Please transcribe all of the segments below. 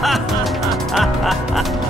Back!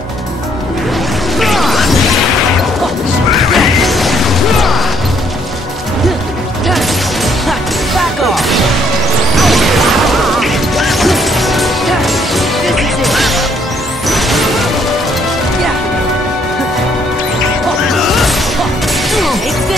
Take!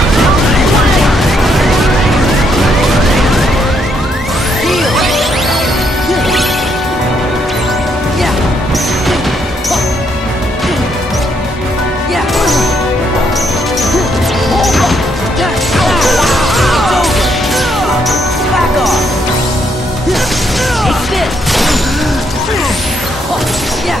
Yeah!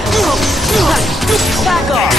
Back off!